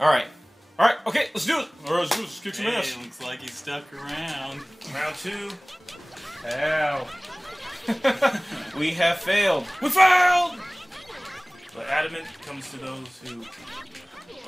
All right. All right. Okay, let's do it. All right, let's do it. Let's kick some Hey, ass. looks like he's stuck around. Round two. Ow. we have failed. We failed. But adamant comes to those who.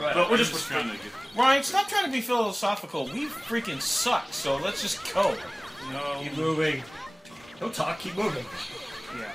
Right. But we're We're just just trying to get. Ryan, stop trying to be philosophical. We freaking suck. So let's just go. No. Keep moving. Don't talk, keep moving. Yeah.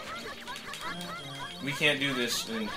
We can't do this in, in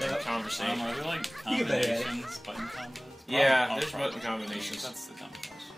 Yep. conversation. Um, are there like You get better at combinations, button combos? Yeah, I'll- I'll there's try button it. combinations. That's the dumb question.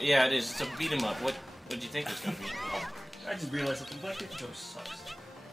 Yeah, it is. It's a beat 'em up. What What do you think it's gonna be? I just realized that the black controller sucks.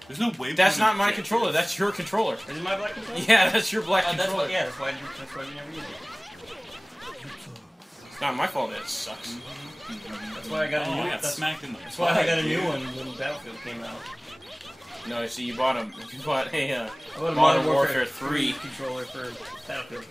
There's no way. That's not my controller. get That's your controller. Is it my black controller? Yeah, that's your black Oh, that's controller. why, yeah, that's why, that's why you never use it. It's not my fault. That it sucks. That's why I got Oh, a new I got that's, smacked in the. that's why I got a new one when Battlefield came out. No, you see, you bought a you bought a uh, I bought a Modern Warfare 3. controller for Battlefield.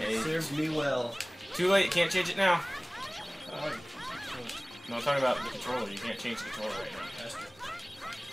Yeah, It you- served me well. too late. Can't change it now. Oh, No, I'm talking about the controller. You can't change the controller right now. that's-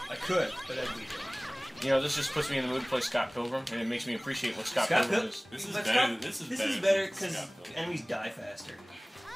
I could, but I'd be You know, this just puts me in the mood to play Scott Pilgrim, and it makes me appreciate what Scott, Scott Pilgrim Pil- is. This is But better. Scott- this is This better. is better because enemies die faster.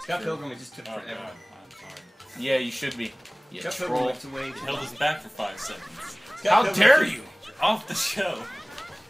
Scott Pilgrim it just took Oh forever. god, I'm sorry. Yeah, you should be. You Scott Pilgrim troll. went to way It held us back for five seconds. Scott How Pilgrim dare took- you! Off the show.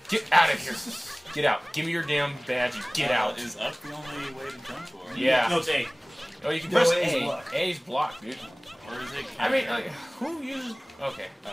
Get out of here! Get out! Give me your damn badge. and Get Uh, out! Is up the only way to jump for? Yeah. No, it's A. Oh, you can No, press A is A. block. A's block, dude. Or is it? I mean, like, who uses? Okay. Uh,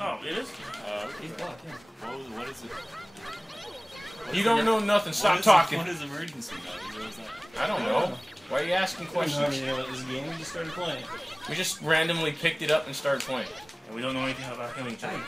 Oh, it is? uh, He's blocked, yeah. what, was, what is it? What's You the don't know nothing. what Stop is- talking. What is emergency mode? What is that? I don't know. Why are you asking I don't know questions? this game. We just started playing. We just randomly picked it up and started playing. And we don't know anything about healing each other.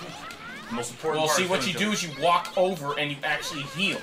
The most important Well, see, what you do is you walk over and you actually heal.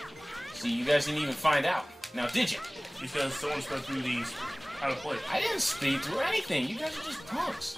See, you guys didn't even find out. Now, did you? Because someone sped through these how to play. I didn't speed through anything. You guys are just punks.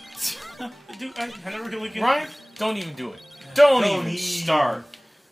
Dude, I, I never really get Ryan, don't even do it. Don't, Don't even even. start.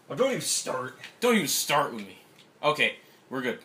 Oh, don't even start. Don't even start with me. Okay, we're good.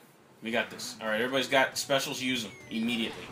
We got this. All right, everybody's got specials. Use them immediately.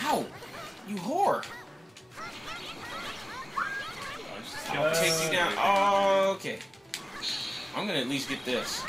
Ow! You whore! I'll take you down. Oh, okay. I'm gonna at least get this.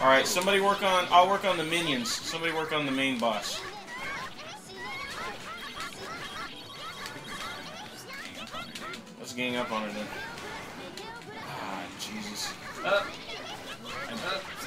All right, somebody work on. I'll work on the minions. Somebody work on the main boss. Let's gang up on her then. Ah, Jesus. Got something.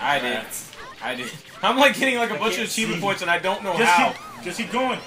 I did. Rats. I did. I'm like getting like a I bunch of can't achievement see. points and I don't know Just how. keep, just keep going.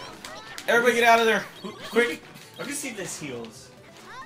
Everybody get out of there. Quick. I'm gonna see if this heals.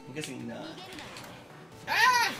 I'm guessing not. Ah!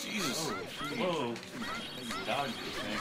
Jesus. Oh. Whoa. Dog, you thing.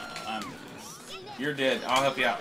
Uh, I'm just. You're dead. I'll help you out.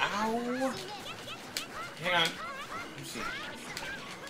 Ow. Hang on. Let me see.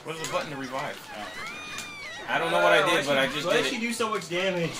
What is the button to revive? Uh, I don't know what I Why did, but I just Why did does she do so much damage?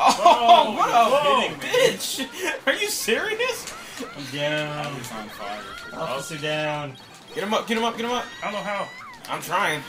Oh, oh what Whoa. a bitch! Are you serious? I'm down. I down. was on fire. Officer down. Get him up, get him up, get him up. I don't know how. I'm trying.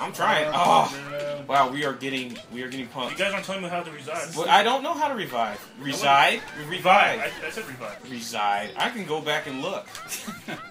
I'm trying. Oh, Officer down. wow, we are getting, we are getting pumped. You guys aren't telling me how to reside. Well, I don't know how to revive. Reside? Revive. I, I said revive. Reside. I can go back and look.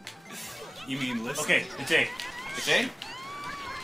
you mean listen? Okay, it's A. Okay?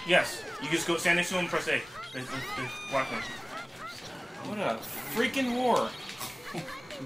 Yes. You just go stand next to him and press A. There's, there's, there's black one. What a freaking war.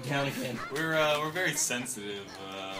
Down again. We're uh, we're very sensitive. Uh,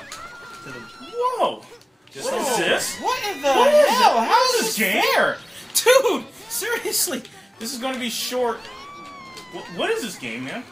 To the Whoa! just What is this? What in the What is hell? it? How What is is this this game? fair? Dude, seriously. This is going to be short. Wh- what is this game, man?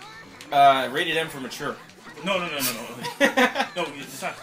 Uh, rated M for mature. No, no, no, no, no. No, it's not.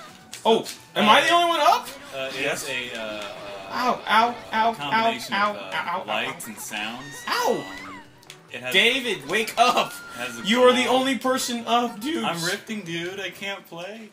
oh, am I the only one up? Uh, it's Yes. a uh, uh, Ow, ow, ow, combination ow, of ow, uh, ow, ow, lights and sounds. Ow! Um, it has, David, wake up! has You are the only person up, dude. I'm rifting, dude. I can't play.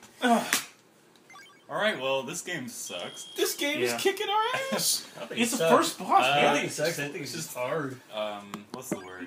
All right, well, this game sucks. This game Yeah. is kicking our ass. It's it the first boss, Uh, I don't man. think it sucks. I think it's just hard. Um, what's the word?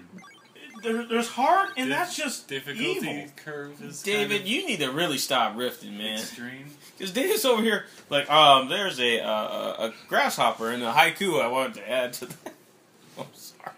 There, there's hard, and Dif- that's just Difficulty evil. curve is David, kind you need to really stop rifting, of man. extreme. Because David's over here, like, um, there's a, uh, a a grasshopper in the haiku I wanted to add to that. I'm sorry.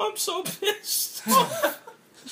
I'm so pissed. I'm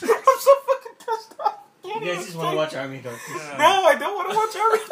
so fucking pissed off. You guys just want to watch Army Darkness. Uh, No, I don't want to watch Army of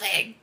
nothing.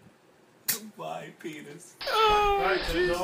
My penis. Oh, Jesus.